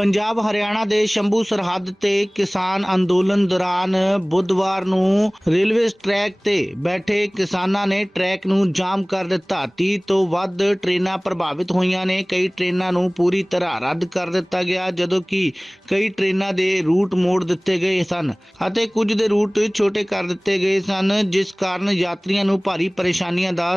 ਪੰਜਾਬ, ਹਰਿਆਣਾ ਦੇ ਸ਼ੰਭੂ ਸਰਹੱਦ ਤੇ ਕਿਸਾਨ ਅੰਦੋਲਨ ਦੌਰਾਨ ਬੁੱਧਵਾਰ ਨੂੰ ਰੇਲਵੇ ਟਰੈਕ ਤੇ ਬੈਠੇ ਕਿਸਾਨਾਂ ਨੇ ਟਰੈਕ ਨੂੰ ਜਾਮ ਕਰ ਦਿੱਤਾ। 30 ਤੋਂ ਵੱਧ ਟ੍ਰੇਨਾਂ ਪ੍ਰਭਾਵਿਤ ਹੋਈਆਂ ਨੇ। ਕਈ ਟ੍ਰੇਨਾਂ ਨੂੰ ਪੂਰੀ ਤਰ੍ਹਾਂ ਰੱਦ ਕਰ ਦਿੱਤਾ ਗਿਆ, ਜਦੋਂ ਕਿ ਕਈ ਟ੍ਰੇਨਾਂ ਦੇ ਰੂਟ ਮੋੜ ਦਿੱਤੇ ਗਏ ਸਨ ਅਤੇ ਕੁਝ ਦੇ ਰੂਟ ਛੋਟੇ ਕਰ ਦਿੱਤੇ ਗਏ ਸਨ, ਜਿਸ ਕਾਰਨ ਯਾਤਰੀਆਂ ਨੂੰ ਭਾਰੀ ਪਰੇਸ਼ਾਨੀਆਂ ਦਾ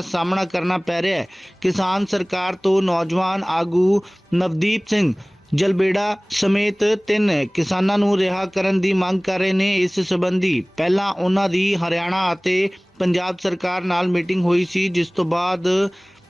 ਸਾਹਮਣਾ ਕਰਨਾ ਪੈ ਰਿਹਾ ਹੈ। ਕਿਸਾਨ ਸਰਕਾਰ ਤੋਂ ਨੌਜਵਾਨ ਆਗੂ ਨਵਦੀਪ ਸਿੰਘ ਜਲਬੇੜਾ ਸਮੇਤ ਤਿੰਨ ਕਿਸਾਨਾਂ ਨੂੰ ਰਿਹਾ ਕਰਨ ਦੀ ਮੰਗ ਕਰ ਰਹੇ ਨੇ। ਇਸ ਸੰਬੰਧੀ ਪਹਿਲਾਂ ਉਹਨਾਂ ਦੀ ਹਰਿਆਣਾ ਅਤੇ ਪੰਜਾਬ ਸਰਕਾਰ ਨਾਲ ਮੀਟਿੰਗ ਹੋਈ ਸੀ, ਜਿਸ ਤੋਂ ਬਾਅਦ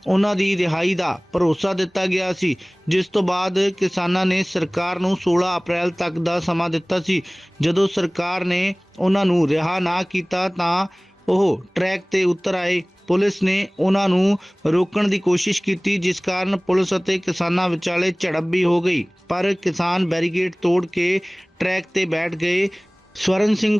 ਉਹਨਾਂ ਦੀ ਰਿਹਾਈ ਦਾ ਭਰੋਸਾ ਦਿੱਤਾ ਗਿਆ ਸੀ, ਜਿਸ ਤੋਂ ਬਾਅਦ ਕਿਸਾਨਾਂ ਨੇ ਸਰਕਾਰ ਨੂੰ 16 ਅਪ੍ਰੈਲ ਤੱਕ ਦਾ ਸਮਾਂ ਦਿੱਤਾ ਸੀ। ਜਦੋਂ ਸਰਕਾਰ ਨੇ ਉਹਨਾਂ ਨੂੰ ਰਿਹਾ ਨਾ ਕੀਤਾ ਤਾਂ ਉਹ ਟਰੈਕ ਤੇ ਉਤਰ ਆਏ। ਪੁਲਿਸ ਨੇ ਉਹਨਾਂ ਨੂੰ ਰੋਕਣ ਦੀ ਕੋਸ਼ਿਸ਼ ਕੀਤੀ, ਜਿਸ ਕਾਰਨ ਪੁਲਿਸ ਅਤੇ ਕਿਸਾਨਾਂ ਵਿਚਾਲੇ ਝੜਪ ਵੀ ਹੋ ਗਈ। ਪਰ ਕਿਸਾਨ ਬੈਰੀਕੇਡ ਤੋੜ ਕੇ ਟਰੈਕ ਤੇ ਬੈਠ ਗਏ। ਸਵਰਨ ਸਿੰਘ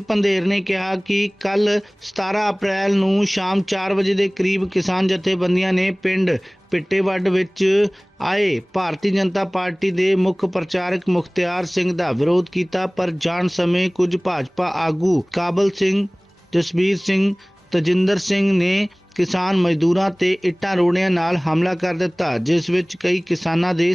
ਪੰਧੇਰ ਨੇ ਕਿਹਾ ਕਿ ਕੱਲ 17 ਅਪ੍ਰੈਲ ਨੂੰ ਸ਼ਾਮ 4 ਵਜੇ ਦੇ ਕਰੀਬ ਕਿਸਾਨ ਜਥੇਬੰਦੀਆਂ ਨੇ ਪਿੰਡ ਪਿੱਟੇਵੱਡ ਵਿੱਚ ਆਏ। ਭਾਰਤੀ ਜਨਤਾ ਪਾਰਟੀ ਦੇ ਮੁੱਖ ਪ੍ਰਚਾਰਕ ਮੁਖਤਿਆਰ ਸਿੰਘ ਦਾ ਵਿਰੋਧ ਕੀਤਾ, ਪਰ ਜਾਣ ਸਮੇਂ ਕੁਝ ਭਾਜਪਾ ਆਗੂ ਕਾਬਲ ਸਿੰਘ ਜਸਬੀਰ ਸਿੰਘ, ਤਜਿੰਦਰ ਸਿੰਘ ਨੇ ਕਿਸਾਨ ਮਜ਼ਦੂਰਾਂ ਤੇ ਇੱਟਾਂ ਰੋੜਿਆਂ ਨਾਲ ਹਮਲਾ ਕਰ ਦਿੱਤਾ, ਜਿਸ ਵਿੱਚ ਕਈ ਕਿਸਾਨਾਂ ਦੇ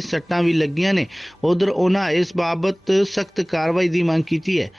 ਸੱਟਾਂ ਵੀ ਲੱਗੀਆਂ ਨੇ। ਉਧਰ ਉਹਨਾਂ ਇਸ ਬਾਬਤ ਸਖਤ ਕਾਰਵਾਈ ਦੀ ਮੰਗ ਕੀਤੀ ਹੈ।